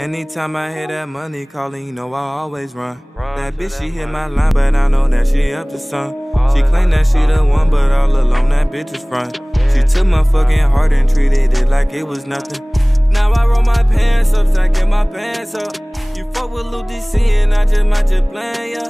Anytime I hear that money calling, you know I always run. That bitch, she hit my line, but I know that she up to some. She claim that she the one, but all alone that bitch is front. She took my fucking heart and treated it like it was nothing. Now I roll my pants up, stacking my pants up. You fuck with Lil DC and I just might just blame ya.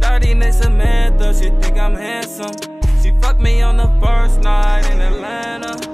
30 next Samantha, she think I'm handsome. She fucked me on the first night in Atlanta.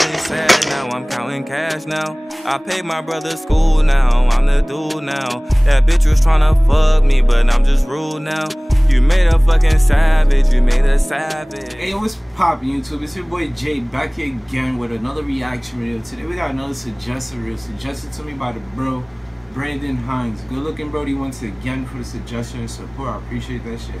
Sad now, I'm counting cash now. I paid my brother's school now, I'm the dude now. That bitch was tryna fuck me, but I'm just rude now. You made a fucking savage, you made a savage. Hey, what's poppin' YouTube? It's your boy Jay back here again with another reaction video. Today we got another suggested reel suggested to me by the bro Brandon Hines. Good looking Brody once again for the suggestion and support. I appreciate that shit.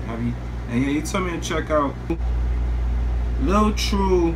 Heavy. And yeah, he told me to check out Lil True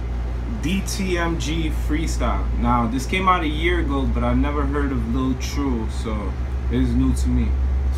DTMG Freestyle. Now this came out a year ago, but I've never heard of Lil True, so it is new to me.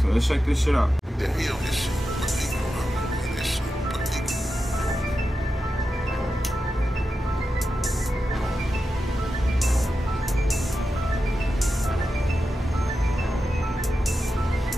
So let's check this shit out.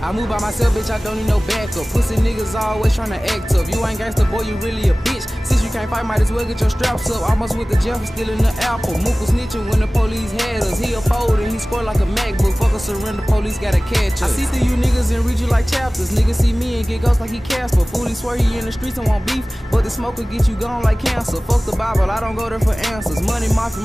I move by myself, bitch, I don't need no backup. Pussy niggas always tryna act tough. You ain't gangsta, boy, you really a bitch. Since you can't fight, might as well get your straps up. Almost with the Jeff, stealing the apple. Mook was snitching when the police had us. He a fold and he scored like a MacBook. Fuck a surrender, police gotta catch us. I see through you niggas and read you like chapters. Niggas see me and get ghosts like he Casper. Fool, swear he in the streets and want beef. But the smoker get you gone like cancer. Fuck the Bible, I don't go there for answers. Money, mafia,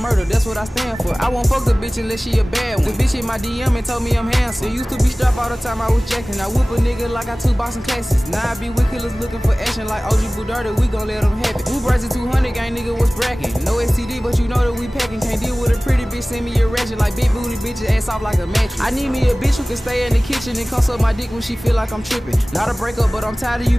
murder, that's what I stand for. I won't fuck the bitch unless she a bad one. The bitch hit my DM and told me I'm handsome. It used to be strapped all the time I was jacking. I whip a nigga like I two Boston classes. Now I be with killers looking for action like OG Budarda, we gon' let them have it. Who brazen 200 gang nigga was bracking. No STD, but you know that we packing. Can't deal with a pretty bitch, send me a ratchet like big booty bitches ass off like a mattress. I need me a bitch who can stay in the kitchen and come suck my dick when she feel like I'm tripping. Not a breakup, but I'm tired of you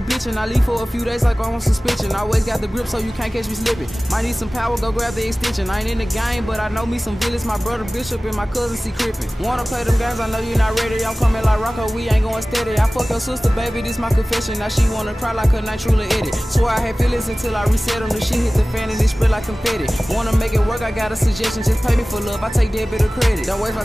bitching. I leave for a few days like I'm on suspension. I always got the grip so you can't catch me slipping. Might need some power, go grab the extension. I ain't in the game, but I know me some villains. My brother Bishop and my cousin C. Crippin. Wanna play them games, I know you're not ready. I'm coming like Rocco, we ain't going steady. I fuck your sister, baby, this my confession. Now she wanna cry like her night truly edit. Swear I had feelings until I reset them. The shit hit the fan and it spread like confetti. Wanna make it work, I got a suggestion. Just pay me for love, I take that bit of credit. Don't waste my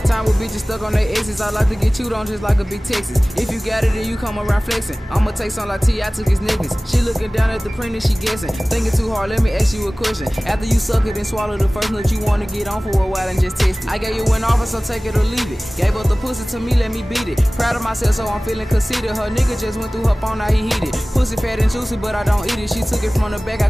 time with bitches stuck on their exes. I like to get chewed on just like a big Texas. If you got it then you come around flexing, I'ma take some like T. I took his niggas. She looking down at the print and she guessing. Thinking too hard, let me ask you a question. After you suck it and swallow the first nut, you wanna get on for a while and just test it. I gave you an offer, so take it or leave it. Gave up the pussy to me, let me beat it. Proud of myself, so I'm feeling conceited. Her nigga just went through her phone, now he heated. Pussy fat and juicy, but I don't eat it. She took it from the back, I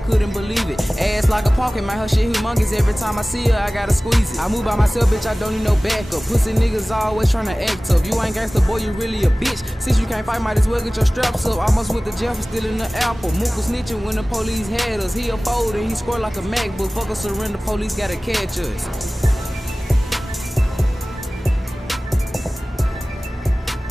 couldn't believe it. Ass like a pumpkin, man, her shit humongous. Every time I see her, I gotta squeeze it. I move by myself, bitch, I don't need no backup. Pussy niggas always tryna act tough. You ain't gangsta, boy, you really a bitch. Since you can't fight, might as well get your straps up. Almost with the Jeff, stealing the apple. Mook was snitching when the police had us. He a fold and he scored like a MacBook. Fuck a surrender, police gotta catch us.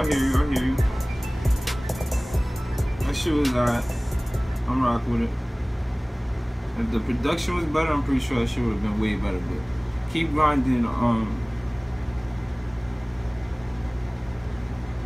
I hear you, I hear you, I hear you. That shit was alright. I'm rocking with it. If the production was better, I'm pretty sure that shit would have been way better. But keep grinding. Um,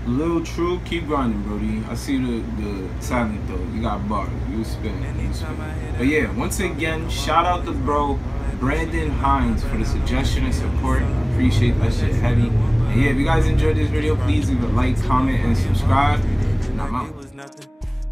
Lil True, keep grinding, Brody. I see the the talent though. You got bars. You spin. You spin. But yeah, once again, shout out to bro Brandon Hines for the suggestion and support. Appreciate that shit heavy. And yeah, if you guys enjoyed this video, please leave a like, comment, and subscribe. And I'm out.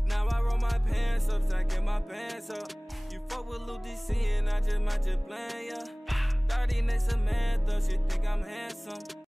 Now I roll my pants up, my pants up. You fuck with DC and I just might just 30 next Samantha, she think I'm handsome.